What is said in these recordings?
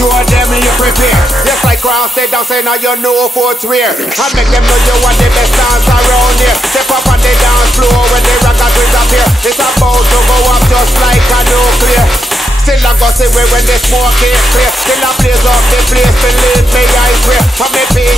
Show them you prepare. Yes, like Cross said down, say now you know footwear. And make them know you are the best dance around here. Step up on the dance floor when the rockers disappear. It's about to go up just like a nuclear. Still I go see where when the smoke is clear Still I blaze up the place leave me I swear From me pain,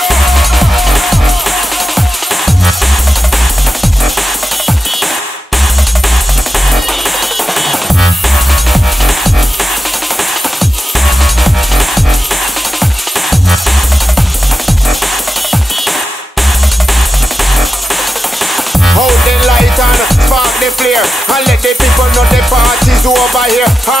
the flare and let the people know the party's over here. Huh?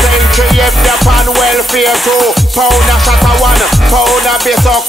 Entry if the pan welfare too. Pound a shot a one, pound a base up.